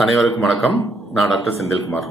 அனைவருக்கும் வணக்கம். நான் டாக்டர் செந்தில்குமார்.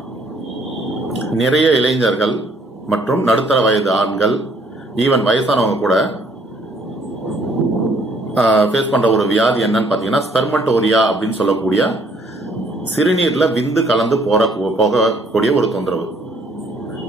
நிறைய இளைஞர்கள் மற்றும் நடுத்தர வயது ஆண்கள் ஈவன் வயசானவங்க கூட ஃபேஸ் பண்ற ஒரு வியாதி என்னன்னு பார்த்தீங்கன்னா ஸ்பெர்மட்டோரியா அப்படின்னு சொல்லக்கூடிய சிறுநீர்ல விந்து கலந்து போற போகக்கூடிய ஒரு தொந்தரவு.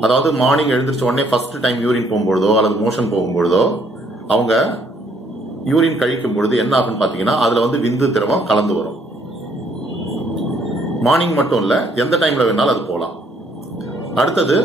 அதாவது மார்னிங் எழுந்திரிச்ச உடனே ஃபர்ஸ்ட் டைம் யூரின் போகும்பொழுதோ அல்லது மோஷன் போகும்பொழுதோ அவங்க யூரின் கழிக்கும் பொழுது என்ன ஆகுன்னு பார்த்தீங்கன்னா அதுல வந்து விந்து திரவம் கலந்து வரும். மார்னிங் மட்டும் இல்லை எந்த டைமில் வேணாலும் அது போகலாம் அடுத்தது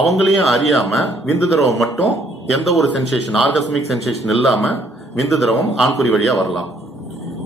அவங்களையும் அறியாமல் விந்து திரவம் மட்டும் எந்த ஒரு சென்சேஷன் ஆர்கஸ்மிக் சென்சேஷன் இல்லாமல் விந்து திரவம் ஆண்குறி வழியாக வரலாம்.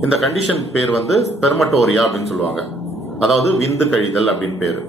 இந்த கண்டிஷன் பேர் வந்து ஸ்பெர்மட்டோரியா அப்படின்னு சொல்லுவாங்க. அதாவது விந்து கழிதல் அப்படின்னு பேர்.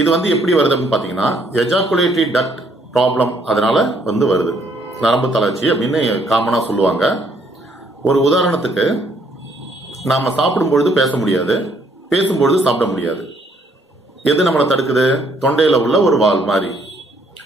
இது வந்து எப்படி வருது அப்படின்னு பார்த்தீங்கன்னா எஜாக்குலேட்டரி டக்ட் ப்ராப்ளம் அதனால வந்து வருது. நரம்பு தளர்ச்சி அப்படின்னு காமனாக சொல்லுவாங்க. ஒரு உதாரணத்துக்கு நாம் சாப்பிடும் பொழுது பேச முடியாது. பேசும்பொழுது சாப்பிட முடியாது. எது நம்மளை தடுக்குது? தொண்டையில உள்ள ஒரு வால் மாதிரி.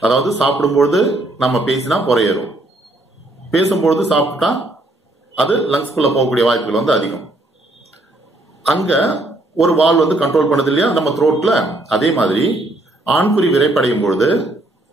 அதாவது சாப்பிடும்பொழுது நம்ம பேசினா குறையேறும் பேசும்பொழுது சாப்பிட்டா அது லங்ஸ்குள்ள போகக்கூடிய வாய்ப்புகள் வந்து அதிகம். அங்க ஒரு வால் வந்து கண்ட்ரோல் பண்ணுது இல்லையா? நம்ம த்ரோட்ல அதே மாதிரி ஆண்குறி விரைப்படையும் பொழுது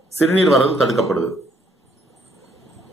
சிறுநீர் வரது தடுக்கப்படுது.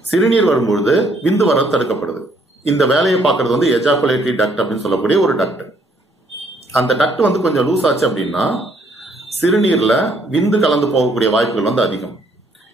சிறுநீர் வரும்பொழுது விந்து வரது தடுக்கப்படுது. இந்த வேலையை பார்க்கறது வந்து எஜாகுலேட்டரி டக்ட் அப்படின்னு சொல்லக்கூடிய ஒரு டக்ட் அந்த டக்ட் வந்து கொஞ்சம் லூஸ் ஆச்சு அப்படின்னா சிறுநீரில் விந்து கலந்து போகக்கூடிய வாய்ப்புகள் வந்து அதிகம்.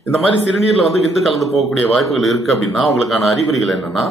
இந்த மாதிரி சிறுநீரில் வந்து விந்து கலந்து போகக்கூடிய வாய்ப்புகள் இருக்கு அப்படின்னா அவங்களுக்கான அறிகுறிகள் என்னன்னா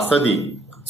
அசதி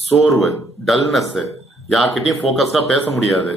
சோர்வு டல்னஸ் யார்கிட்டையும் ஃபோக்கஸ்டாக பேச முடியாது.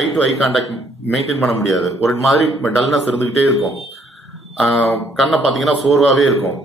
Eye to eye contact maintain பண்ண முடியாது. ஒரு மாதிரி டல்னஸ் இருந்துகிட்டே இருக்கும். கண்ணை பார்த்தீங்கன்னா சோர்வாகவே இருக்கும்.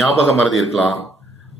ஞாபக மறதி இருக்கலாம்.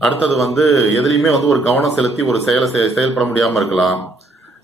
அடுத்தது வந்து எதுலையுமே வந்து ஒரு கவனம் செலுத்தி ஒரு செயலை செயல்பட முடியாமல் இருக்கலாம்.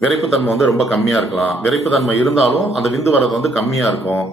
விரைப்புத்தன்மை வந்து ரொம்ப கம்மியா இருக்கலாம். விரைப்புத்தன்மை இருந்தாலும் அந்த விந்து வர்றது வந்து கம்மியா இருக்கும்.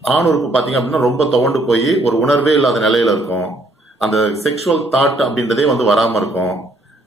ஆண் உறுப்பு பார்த்தீங்க அப்படின்னா ரொம்ப துவண்டு போய் ஒரு உணர்வே இல்லாத நிலையில இருக்கும். அந்த செக்ஷுவல் தாட் அப்படின்றதே வந்து வராம இருக்கும்.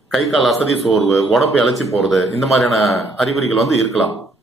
கை கால் அசதி சோர்வு உடம்பு இழைச்சி போறது இந்த மாதிரியான அறிகுறிகள் வந்து இருக்கலாம்.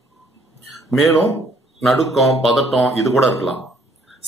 மேலும் நடுக்கம் பதட்டம் இது கூட இருக்கலாம்.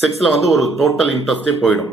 செக்ஸ்ல வந்து ஒரு டோட்டல் இன்ட்ரெஸ்டே போயிடும்.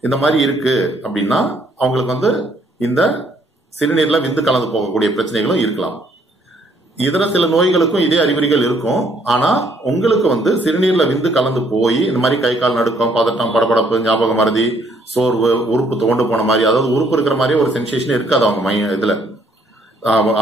இந்த மாதிரி இருக்கு அப்படின்னா அவங்களுக்கு வந்து இந்த சிறுநீர்ல விந்து கலந்து போகக்கூடிய பிரச்சனைகளும் இருக்கலாம். இதர சில நோய்களுக்கும் இதே அறிகுறிகள் இருக்கும். ஆனா உங்களுக்கு வந்து சிறுநீர்ல விந்து கலந்து போய் இந்த மாதிரி கை கால் நடுக்கம் பதட்டம் படபடப்பு ஞாபகம் மருதி சோர்வு உறுப்பு தோண்டு போன மாதிரி அதாவது உறுப்பு இருக்கிற மாதிரியே ஒரு சென்சேஷன் இருக்காது அவங்க மைண்ட் இதுல.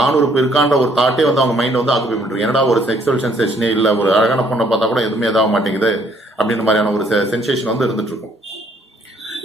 ஆண் உறுப்பு இருக்கான்ற ஒரு தாட்டே வந்து அவங்க மைண்ட் வந்து ஆக்குபை பண்ணிருக்கு என்னடா ஒரு செக்ஸுவல் சென்சேஷனே இல்ல ஒரு அழகான பொண்ணை பார்த்தா கூட எதுவுமே இதாக மாட்டேங்குது அப்படின்ற மாதிரியான ஒரு சென்சேஷன் வந்து இருந்துட்டு இருக்கும்.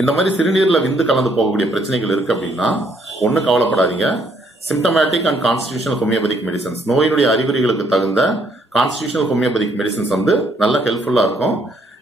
இந்த மாதிரி சிறுநீர்ல விந்து கலந்து போகக்கூடிய பிரச்சனைகள் இருக்கு அப்படின்னா ஒன்னும் கவலைப்படாதீங்க. Symptomatic and constitutional homeopathic medicines நோயினுடைய அறிகுறிகளுக்கு தகுந்த கான்ஸ்டியூஷனல் ஹோமியோபதிக் மெடிசன்ஸ் வந்து நல்ல ஹெல்ப்ஃபுல்லாக இருக்கும்.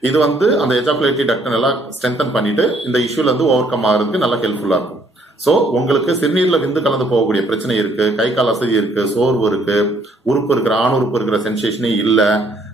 இது வந்து அந்த எஜாகுலேட்டரி டக்டன் எல்லாம் ஸ்ட்ரென்தன் பண்ணிட்டு இந்த இஷ்யூல இருந்து ஓவர் கம் ஆகிறதுக்கு நல்லா ஹெல்ப்ஃபுல்லாக இருக்கும். ஸோ உங்களுக்கு சிறுநீர்ல விந்து கலந்து போகக்கூடிய பிரச்சனை இருக்கு கை கால் அசதி இருக்கு சோர்வு இருக்கு உறுப்பு இருக்கிற ஆண் உறுப்பு இருக்கிற சென்சேஷனே இல்லை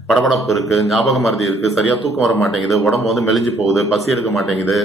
படபடப்பு இருக்கு ஞாபக மருதி இருக்கு சரியா தூக்கம் வர மாட்டேங்குது உடம்பு வந்து மெலிஞ்சு போகுது பசி எடுக்க மாட்டேங்குது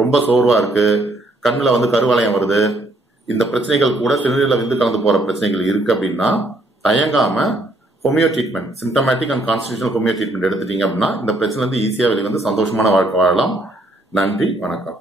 ரொம்ப சோர்வா இருக்கு கண்ணில் வந்து கருவளையம் வருது இந்த பிரச்சனைகள் கூட சிறுநீரில் விந்து கலந்து போற பிரச்சனைகள் இருக்கு அப்படின்னா தயங்காம homeo treatment symptomatic and constitutional homeo treatment எடுத்துட்டீங்க அப்படின்னா இந்த பிரச்சனை வந்து ஈஸியாக வெளியே வந்து சந்தோஷமான வாழ்க்கை வாழலாம். நன்றி வணக்கம்.